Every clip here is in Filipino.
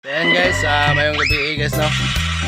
Ayan guys, uh, mayong gabi eh, guys no.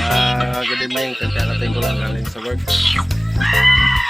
Uh, good evening, kakarating ko lang galing sa work.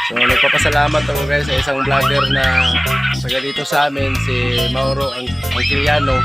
So nagpapasalamat ako guys sa isang vlogger na taga dito sa amin, si Mauro Ang Angkiliano.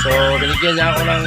So binigyan niya ako ng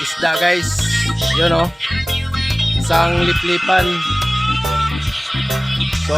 isda guys. Yun no. Isang liplipan. So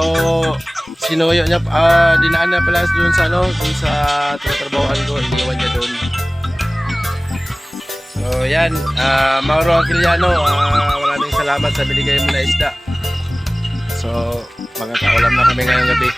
sinuyo niya, ah dinaan niya pala doon sa ano, doon sa tinatrabahoan ko, iniwan niya doon. So yan, ah Mauro Aquiliano, ah maraming salamat sa binigay mo na isda. So magkakaulam na kami ngayong gabi.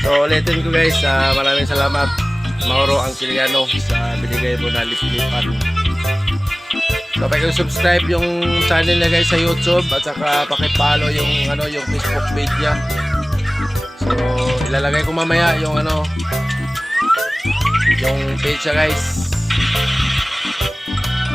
So ulitin ko guys, ah maraming salamat Mauro Aquiliano sa binigay mo na liplipan. So paki-subscribe yung channel niya guys sa YouTube at saka paki-follow yung ano yung Facebook page niya. So ilalagay ko mamaya yung ano yung page niya guys.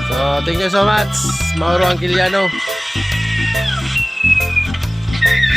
So, thank you so much, Mauro Angkiliano.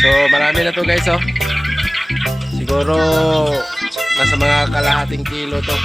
So, marami na to guys, oh. Siguro, nasa mga kalahating kilo to.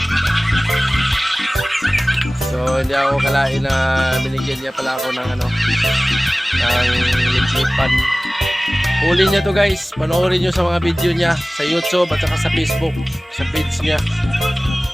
So, hindi ako kalain na binigyan niya pala ako ng ano, ng liplipan. Huli niya to guys. Panoorin niyo sa mga video niya sa YouTube at saka sa Facebook, sa page niya.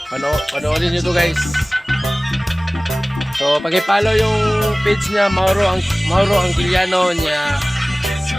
Pano panoorin niyo to guys. So, pag-follow yung page niya, Mauro ang Mauro Angkiliano niya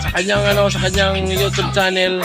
sa kanyang ano, sa kanyang YouTube channel,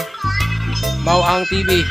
Mauang TV.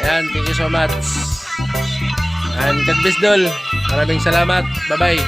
Ayan, thank you so much. And God bless Dol. Maraming salamat. Bye-bye.